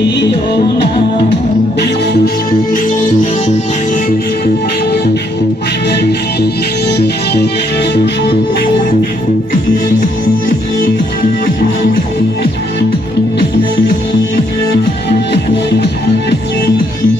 তুলিও না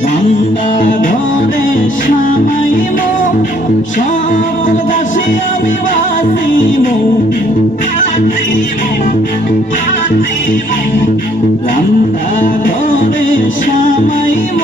বান্দা ঘরে সামাইম সকল দাসী আমি বাসিম বান্দা ঘরে সামাইম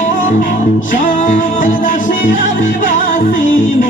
সকল দাসী আমি বাসিম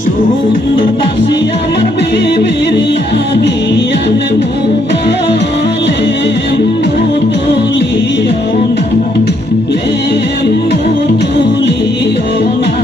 সুন্দর দাসী আমার বিবির লাগিয়ান মোলে মুতুলিও না।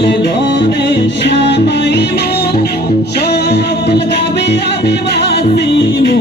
লেম্বু তুলিও শ্যামাই মো সকল গাবে আমি বাসিমু।